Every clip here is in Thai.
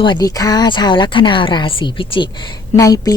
สวัสดีค่ะ ชาวลัคนาราศีพิจิก ในปี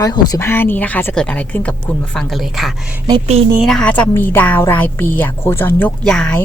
2565 นี้นะคะ จะเกิดอะไรขึ้นกับคุณมาฟังกันเลยค่ะ ในปีนี้นะคะจะมีดาวรายปีอะโคจรยกย้าย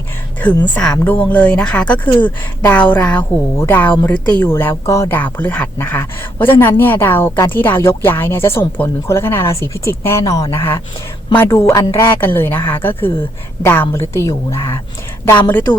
ถึง 3 ดวงเลยนะคะ ก็คือ ดาวราหู ดาวมฤตยูแล้วก็ดาวพฤหัสนะคะ เพราะฉะนั้นเนี่ยดาวการที่ดาวยกย้ายเนี่ยจะส่งผลถึงคนลัคนาราศีพิจิกแน่นอนนะคะ มาดูอันแรกกันเลยนะคะ ก็คือ ดาวมฤตยูนะคะ ดาวมฤตยู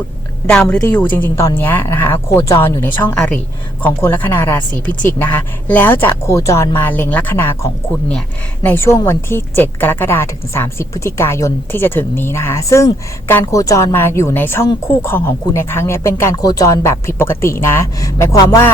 ดาวมฤตยูจริง ๆ ตอนนี้นะคะ โคจรอยู่ในช่องอริของคนลัคนาราศีพิจิกนะคะ แล้วจะโคจรมาเล็งลัคนาของคุณเนี่ยในช่วงวันที่ 7 กรกฎาคมถึง 30 พฤศจิกายนที่จะถึงนี้นะคะ ซึ่งการโคจรมาอยู่ในช่องคู่ครองของคุณในครั้งเนี้ยเป็นการโคจรแบบผิดปกตินะ หมายความว่า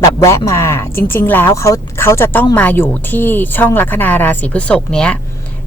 แบบแวะมาจริง ๆ แล้วเขาเขาจะต้องมาอยู่ที่ช่องลัคนาราศีพฤษภเนี้ย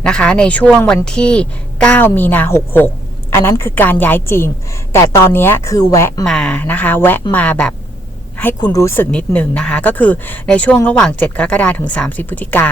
นะคะ ในช่วงวันที่ 9 มีนา 66 อันนั้นคือการย้ายจริง แต่ตอนนี้คือแวะมานะคะ แวะมาแบบ ให้คุณรู้สึกนิดหนึ่งนะคะ ก็คือในช่วงระหว่าง 7 กรกฎาคมถึง 30 พฤศจิกา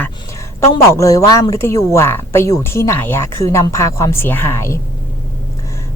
ต้องบอกเลยว่ามฤตยูอะไปอยู่ที่ไหนอะคือนำพาความเสียหาย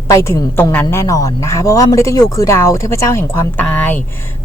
ไปถึงตรงนั้นแน่นอนนะคะ เพราะว่ามฤตยูคือดาวเทพเจ้าแห่งความตาย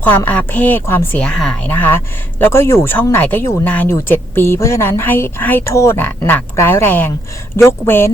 ความอาเพศความเสียหายนะคะ แล้วก็อยู่ช่องไหนก็อยู่นานอยู่ 7 ปี เพราะฉะนั้นให้ให้โทษอะหนักร้ายแรง ยกเว้น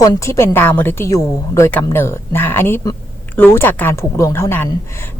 คนที่เป็นดาวมฤตยูโดยกำเนิดนะคะ อันนี้ รู้จากการผูกดวงเท่านั้น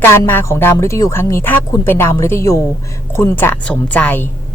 การมาของดาวมฤตยูครั้งนี้ ถ้าคุณเป็นดาวมฤตยู คุณจะสมใจ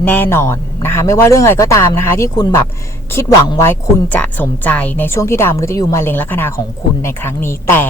แน่นอนนะคะ ไม่ว่าเรื่องอะไรก็ตามนะคะ ที่คุณแบบคิดหวังไว้คุณจะสมใจในช่วงที่ดาวมฤตยูมาเล็งลัคนาของคุณในครั้งนี้ แต่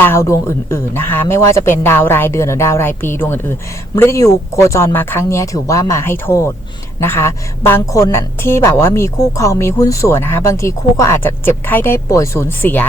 ดาวดวงอื่น ๆนะคะ ไม่ว่าจะเป็นดาวรายเดือนหรือดาวรายปีดวงอื่นๆมฤตยูโคจรมาครั้งนี้ถือว่ามาให้โทษนะคะ บางคนที่แบบว่ามีคู่ครองมีหุ้นส่วนนะคะ บางทีคู่ก็อาจจะเจ็บไข้ได้ป่วยสูญเสีย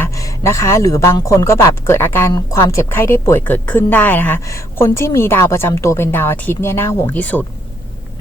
นะคะ หรือบางคนก็แบบเกิดอาการความเจ็บไข้ได้ป่วยเกิดขึ้นได้นะคะ คนที่มีดาวประจำตัวเป็นดาวอาทิตย์เนี่ยน่าห่วงที่สุด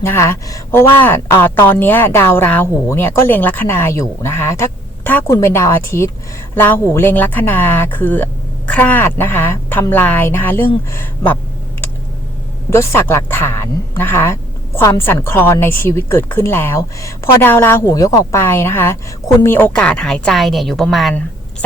นะคะ เพราะว่าอตอนนี้ดาวราหูเนี่ยก็เล็งลัคนาอยู่นะคะ ถ้าถ้าคุณเป็นดาวอาทิตย์ ราหูเล็งลัคนาคือคลาดนะคะทำลายนะคะเรื่องแบบยศศักดิ์หลักฐานนะคะความสั่นคลอนในชีวิตเกิดขึ้นแล้ว พอดาวราหูยกออกไปนะคะ คุณมีโอกาสหายใจเนี่ยอยู่ประมาณ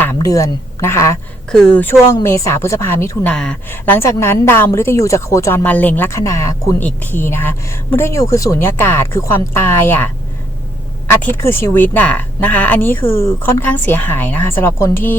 3 เดือนนะคะ คือช่วงเมษาพฤษภามิถุนา หลังจากนั้นดาวมฤตยูจะโคจรมาเล็งลัคนาคุณอีกทีนะคะ มฤตยูคือสูญญากาศคือความตายอะ่ะอาทิตย์คือชีวิตน่ะนะคะ อันนี้คือค่อนข้างเสียหายนะคะสำหรับคนที่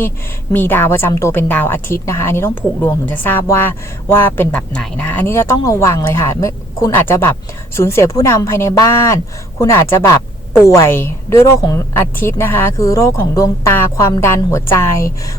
มีดาวประจำตัวเป็นดาวอาทิตย์นะคะ อันนี้ต้องผูกดวงถึงจะทราบว่าว่าเป็นแบบไหนนะคะอันนี้จะต้องระวังเลยค่ะไม่คุณอาจจะแบบสูญเสียผู้นำภายในบ้าน คุณอาจจะแบบ ป่วยด้วยโรคของอาทิตย์นะคะ คือโรคของดวงตาความดันหัวใจ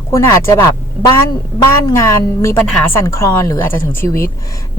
คุณอาจจะแบบบ้านบ้านงานมีปัญหาสั่นคลอนหรืออาจจะถึงชีวิต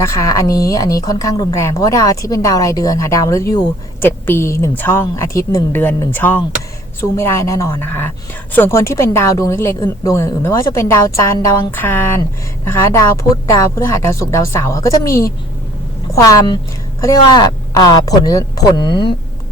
นะคะ อันนี้อันนี้ค่อนข้างรุนแรงเพราะว่าดาวอาทิตย์เป็นดาวรายเดือนค่ะ ดาวมฤตยู7ปี1ช่อง อาทิตย์1เดือน1ช่องสู้ไม่ได้แน่นอนนะคะ ส่วนคนที่เป็นดาวดวงเล็กๆดวงอื่นๆไม่ว่าจะเป็นดาวจันทร์ดาวอังคารนะคะ ดาวพุธดาวพฤหัสดาวศุกร์ดาวเสาร์ก็จะมีความเขาเรียกว่าผลผล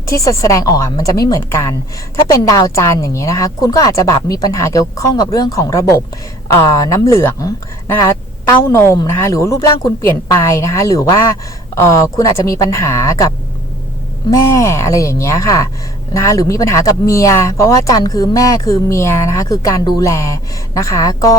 ที่แสดงออกมันจะไม่เหมือนกัน ถ้าเป็นดาวจันทร์อย่างนี้นะคะ คุณก็อาจจะแบบมีปัญหาเกี่ยวข้องกับเรื่องของระบบน้ำเหลืองนะคะเต้านมนะคะหรือว่ารูปร่างคุณเปลี่ยนไปนะคะหรือว่าคุณอาจจะมีปัญหากับแม่อะไรอย่างเงี้ยค่ะ นะคะหรือมีปัญหากับเมีย เพราะว่าจันคือแม่คือเมียนะคะคือการดูแลนะคะ ก็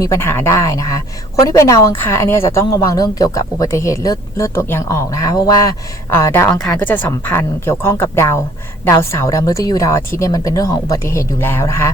มีปัญหาได้นะคะ คนที่เป็นดาวอังคารอันนี้จะต้องระวังเรื่องเกี่ยวกับอุบัติเหตุเลือดเลือดตกยางออกนะคะ เพราะว่าดาวอังคารก็จะสัมพันธ์เกี่ยวข้องกับดาวดาวเสาร์ดาวมฤตยูดาวอาทิตย์เนี่ยมันเป็นเรื่องของอุบัติเหตุอยู่แล้วนะคะ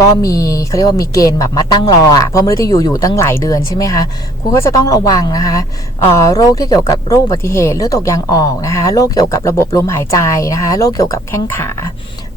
ก็มีเขาเรียกว่ามีเกณฑ์แบบมาตั้งรออะเพราะมฤตยูอยู่ตั้งหลายเดือนใช่ไหมคะคุณก็จะต้องระวังนะคะโรคที่เกี่ยวกับโรคอุบัติเหตุเลือดตกยางออกนะคะโรคเกี่ยวกับระบบลมหายใจนะคะโรคเกี่ยวกับแข้งขา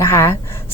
นะคะ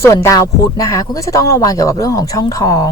ส่วนดาวพุธนะคะ คุณก็จะต้องระวังเกี่ยวกับเรื่องของช่องท้อง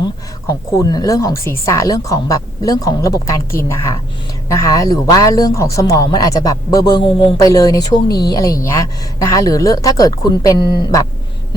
ของคุณเรื่องของศีรษะเรื่องของแบบเรื่องของระบบการกินนะคะนะคะ หรือว่าเรื่องของสมองมันอาจจะแบบเบอร์เบอร์งงๆไปเลยในช่วงนี้อะไรอย่างเงี้ยนะคะ หรือถ้าเกิดคุณเป็นแบบ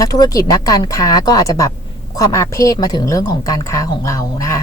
นักธุรกิจนักการค้าก็อาจจะแบบความอาเพศมาถึงเรื่องของการค้าของเรานะคะ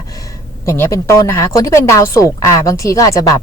อย่างเงี้ยเป็นต้นนะคะ คนที่เป็นดาวศุกร์อ่า บางทีก็อาจจะแบบ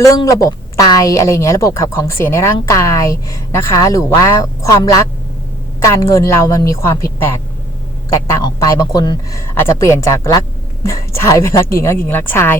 เรื่องระบบไตอะไรเงี้ยระบบขับของเสียในร่างกายนะคะ หรือว่าความรักการเงินเรามันมีความผิดแปลกแตกต่างออกไปบางคนอาจจะเปลี่ยนจากรักชายเป็นรักหญิงรักหญิงรักชาย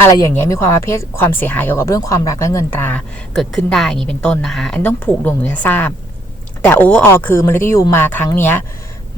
อะไรอย่างเงี้ยมีความประเภทความเสียหายเกี่ยวกับเรื่องความรักและเงินตราเกิดขึ้นได้อย่างนี้เป็นต้นนะคะอันต้องผูกดวงหรือทราบ แต่โอเวอร์ออคือมฤตยูมาครั้งเนี้ย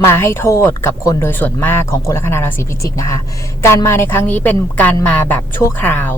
มาให้โทษกับคนโดยส่วนมากของคนลัคนาราศีพิจิกนะคะ การมาในครั้งนี้เป็นการมาแบบชั่วคราว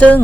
ซึ่ง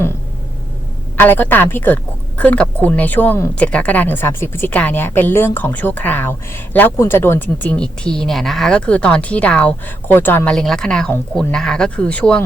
อะไรก็ตามที่เกิดขึ้นกับคุณในช่วง 7 กรกฎาคมถึง 30 พฤศจิกายนเนี้ยเป็นเรื่องของชั่วคราว แล้วคุณจะโดนจริง ๆ อีกทีเนี่ยนะคะ ก็คือตอนที่ดาวโคจรมาเล็งลัคนาของคุณนะคะ ก็คือช่วง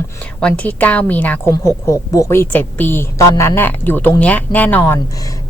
วันที่ 9 มีนาคม 66 บวกไปอีก 7 ปี ตอนนั้นน่ะอยู่ตรงเนี้ยแน่นอน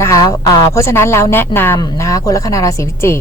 นะคะอ่าเพราะฉะนั้นแล้วแนะนำนะคะคนลัคนาราศีพิจิก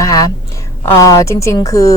นะคะจริง ๆ คือ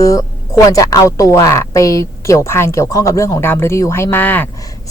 ควรจะเอาตัวไปเกี่ยวพันเกี่ยวข้องกับเรื่องของดาวมฤตยูให้มาก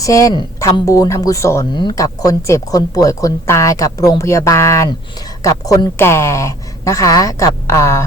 เช่นทำบุญทำกุศล กับคนเจ็บคนป่วยคนตายกับโรงพยาบาล กับคนแก่นะคะ กับอ่า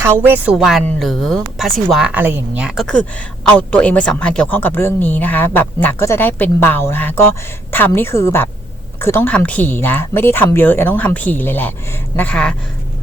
ท้าวเวสุวรรณหรือพระศิวะอะไรอย่างเงี้ยก็คือเอาตัวเองไปสัมพันธ์เกี่ยวข้องกับเรื่องนี้นะคะ แบบหนักก็จะได้เป็นเบานะคะ ก็ทำนี่คือแบบคือต้องทำถี่นะ ไม่ได้ทำเยอะแต่ต้องทำถี่เลยแหละนะคะ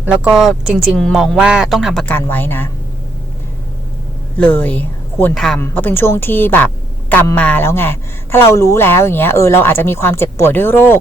แล้วก็จริง ๆ มองว่าต้องทำประกันไว้นะ เลย ควรทำเพราะเป็นช่วงที่แบบกรรมมาแล้วไง ถ้าเรารู้แล้วอย่างเงี้ย เออ เราอาจจะมีความเจ็บปวยด้วยโรค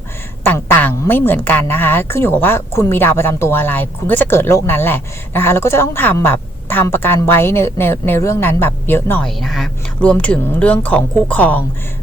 ต่างๆ ไม่เหมือนกันนะคะ ขึ้นอยู่กับว่าคุณมีดาวประจำตัวอะไร คุณก็จะเกิดโรคนั้นแหละนะคะ แล้วก็จะต้องทำแบบทำประกันไว้ในในในเรื่องนั้นแบบเยอะหน่อยนะคะ รวมถึงเรื่องของคู่ครอง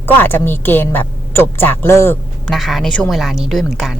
ก็อาจจะมีเกณฑ์แบบจบจากเลิกนะคะ ในช่วงเวลานี้ด้วยเหมือนกัน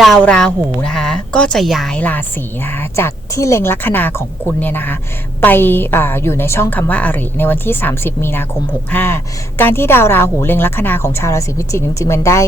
ดาวราหูนะคะก็จะย้ายราศีนะคะจากที่เล็งลัคนาของคุณเนี่ยนะคะไปออยู่ในช่องคำว่าอริในวันที่ 30 มีนาคม 65 การที่ดาวราหูเล็งลัคนาของชาวราศีพิจิกจริงๆมันได้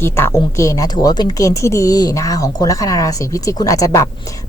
กีตาองเกณฑ์นะถือว่าเป็นเกณฑ์ที่ดีนะคะของคนลัคนาราศีพิจิกคุณอาจจะแบบ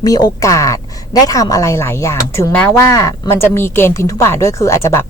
มีโอกาสได้ทำอะไรหลายอย่าง ถึงแม้ว่ามันจะมีเกณฑ์พินทุบาทด้วยคืออาจจะแบบ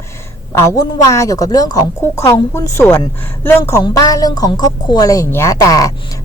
วุ่นวายเกี่ยวกับเรื่องของคู่ครองหุ้นส่วน เรื่องของบ้านเรื่องของครอบครัวอะไรอย่างเงี้ย แต่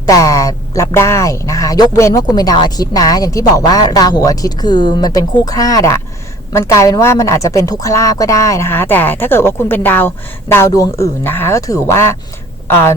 แต่รับได้นะคะ ยกเว้นว่าคุณเป็นดาวอาทิตย์นะ อย่างที่บอกว่าราหูอาทิตย์คือมันเป็นคู่คลาดอะมันกลายเป็นว่ามันอาจจะเป็นทุกขลาบก็ได้นะคะ แต่ถ้าเกิดว่าคุณเป็นดาวดาวดวงอื่นนะคะ ก็ถือว่า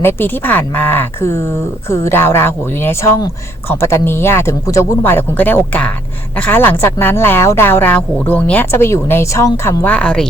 ในปีที่ผ่านมาคือคือดาวราหูอยู่ในช่องของปัตตานีอะถึงคุณจะวุ่นวายแต่คุณก็ได้โอกาสนะคะ หลังจากนั้นแล้วดาวราหูดวงนี้จะไปอยู่ในช่องคำว่าอริ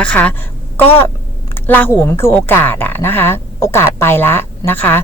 นะคะ ก็ราหูมันคือโอกาสอะนะคะ โอกาสไปละนะคะ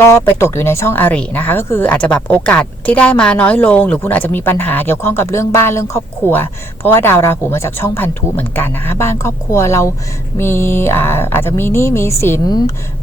ก็ไปตกอยู่ในช่องอารินะคะ ก็คืออาจจะแบบโอกาสที่ได้มาน้อยลง หรือคุณอาจจะมีปัญหาเกี่ยวข้องกับเรื่องบ้านเรื่องครอบครัว เพราะว่าดาวราหูมาจากช่องพันธุเหมือนกันนะคะบ้านครอบครัวเรามีอาอาจจะมีหนี้มีสิน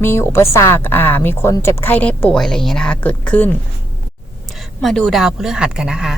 มีอุปสรรคอ่ามีคนเจ็บไข้ได้ป่วยอะไรอย่างเงี้ยนะคะ เกิดขึ้น มาดูดาวพฤหัสกันนะคะ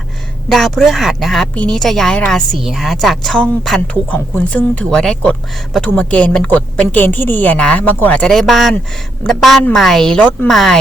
ดาวพฤหัสนะคะ ปีนี้จะย้ายราศีนะคะจากช่องพันธุของคุณซึ่งถือว่าได้กฎปฐุมเกณฑ์เป็นกฎเป็นเกณฑ์ที่ดีนะ บางคนอาจจะได้บ้านบ้านใหม่รถใหม่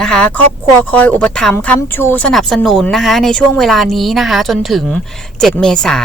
นะคะ ครอบครัวคอยอุปถัมภ์ค้ำชูสนับสนุนนะคะ ในช่วงเวลานี้นะคะ จนถึง 7 เมษา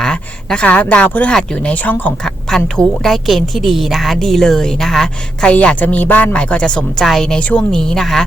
นะคะ ดาวพฤหัสอยู่ในช่องของ พันธุได้เกณฑ์ที่ดีนะคะ ดีเลยนะคะ ใครอยากจะมีบ้านใหม่ก็จะสมใจในช่วงนี้นะคะ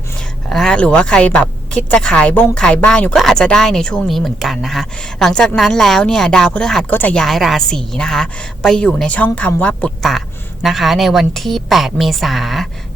นะคะหรือว่าใครแบบคิดจะขายบ้งขายบ้านอยู่ก็อาจจะได้ในช่วงนี้เหมือนกันนะคะ หลังจากนั้นแล้วเนี่ยดาวพฤหัสก็จะย้ายราศีนะคะ ไปอยู่ในช่องคำว่าปุตตะนะคะ ในวันที่ 8 เมษา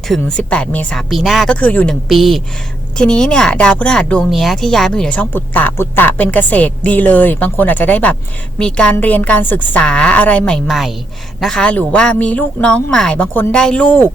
ถึง 18 เมษาปีหน้าก็คืออยู่ 1 ปี ทีนี้เนี่ยดาวพฤหัสดวงนี้ที่ย้ายมาอยู่ในช่องปุตตะปุตตะเป็นเกษตรดีเลย บางคนอาจจะได้แบบมีการเรียนการศึกษาอะไรใหม่ ๆนะคะ หรือว่ามีลูกน้องใหม่ บางคนได้ลูก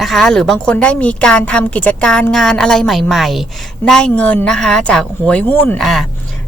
นะคะ หรือบางคนได้มีการทำกิจการงานอะไรใหม่ ๆ ได้เงินนะคะ จากหวยหุ้นอะ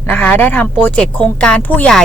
นะคะ ได้ทำโปรเจกต์โครงการผู้ใหญ่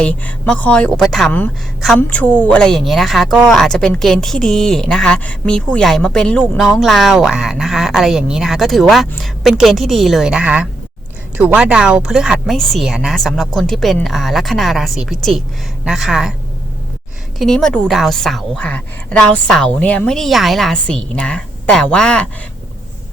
มาคอยอุปถัมภ์ค้ำชูอะไรอย่างเงี้นะคะ ก็อาจจะเป็นเกณฑ์ที่ดีนะคะ มีผู้ใหญ่มาเป็นลูกน้องเราอ่านะคะ อะไรอย่างนี้นะคะ ก็ถือว่าเป็นเกณฑ์ที่ดีเลยนะคะถือว่าดาวพฤหัสไม่เสียนะสำหรับคนที่เป็นลัคนาราศีพิจิกนะคะ ทีนี้มาดูดาวเสาร์ค่ะ ดาวเสาร์เนี่ยไม่ได้ย้ายราศีนะ แต่ว่า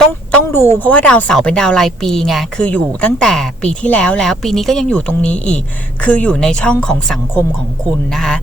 ต้องต้องดูเพราะว่าดาวเสาร์เป็นดาวรายปีไงคืออยู่ตั้งแต่ปีที่แล้วแล้วปีนี้ก็ยังอยู่ตรงนี้อีก คืออยู่ในช่องของสังคมของคุณนะคะ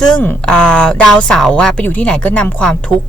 ซึ่งดาวเสาร์อะไปอยู่ที่ไหนก็นำความทุกข์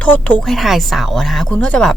โทษทุกข์ให้ทายเสาร์นะคะคุณก็จะแบบ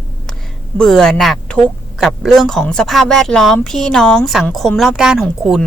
เบื่อหนักทุกข์กับเรื่องของสภาพแวดล้อมพี่น้องสังคมรอบด้านของคุณ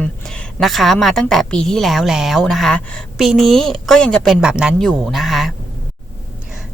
นะคะ มาตั้งแต่ปีที่แล้วแล้วนะคะ ปีนี้ก็ยังจะเป็นแบบนั้นอยู่นะคะ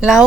แล้ว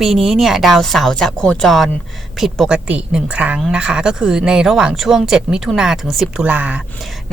ปีนี้เนี่ยดาวเสาร์จะโคจรผิดปกติหนึ่งครั้งนะคะ ก็คือในระหว่างช่วง 7 มิถุนาถึง 10 ตุลา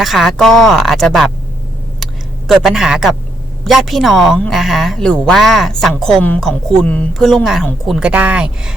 นะคะ ก็อาจจะแบบเกิดปัญหากับ ญาติพี่น้องนะคะหรือว่าสังคมของคุณเพื่อนร่วมงานของคุณก็ได้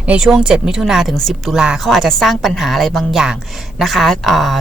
ในช่วง 7 มิถุนาถึง 10 ตุลาเขาอาจจะสร้างปัญหาอะไรบางอย่างนะคะ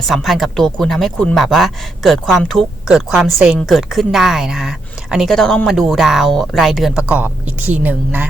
สัมพันธ์กับตัวคุณทำให้คุณแบบว่าเกิดความทุกข์เกิดความเซ็งเกิดขึ้นได้นะคะอันนี้ก็ต้องมาดูดาวรายเดือนประกอบอีกทีหนึ่งนะ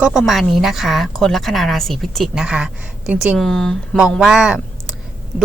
ก็ประมาณนี้นะคะ คนลัคนาราศีพิจิกนะคะ จริงๆมองว่า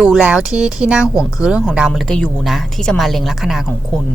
ดูแล้วที่ที่น่าห่วงคือเรื่องของดาวมฤตยูนะ ที่จะมาเล็งลัคนาของคุณ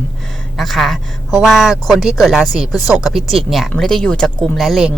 นะคะ เพราะว่าคนที่เกิดราศีพฤษภกับพิจิกเนี่ยมฤตยูจะกลุ่มและเล็ง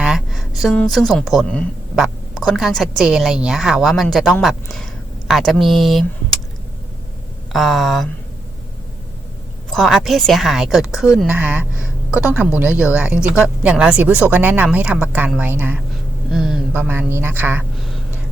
นะ ซึ่งซึ่งส่งผลแบบค่อนข้างชัดเจนอะไรอย่างเงี้ยค่ะ ว่ามันจะต้องแบบอาจจะมีความอาเพศเสียหายเกิดขึ้นนะคะ ก็ต้องทำบุญเยอะๆอะจริงๆก็อย่างราศีพฤษภก็แนะนำให้ทำประกันไว้นะ อืม ประมาณนี้นะคะ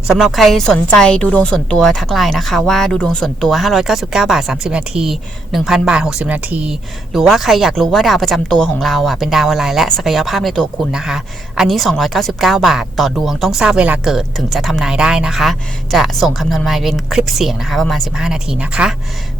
สำหรับใครสนใจดูดวงส่วนตัวทักไลน์นะคะ ว่าดูดวงส่วนตัว 599 บาท 30 นาที 1,000 บาท 60 นาที หรือว่าใครอยากรู้ว่าดาวประจำตัวของเราอะเป็นดาวอะไรและศักยภาพในตัวคุณนะคะ อันนี้ 299 บาท ต่อดวงต้องทราบเวลาเกิดถึงจะทำนายได้นะคะ จะส่งคำนวณมาเป็นคลิปเสียงนะคะ ประมาณ 15 นาทีนะคะ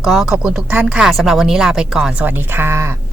ก็ขอบคุณทุกท่านค่ะสำหรับวันนี้ลาไปก่อน สวัสดีค่ะ